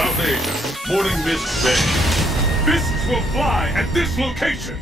Salvation, Morning Mist Bay. Mists will fly at this location!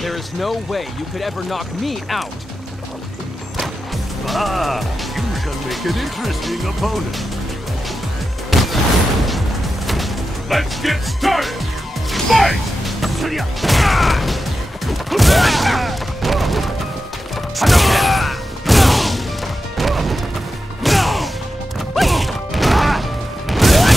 There is no way you could ever knock me out! Ah, you shall make an interesting opponent. Let's get started! Fight! Ah! ah!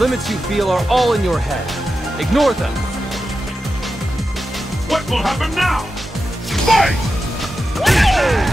Limits you feel are all in your head. Ignore them. What will happen now? Fight!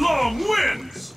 Long wins!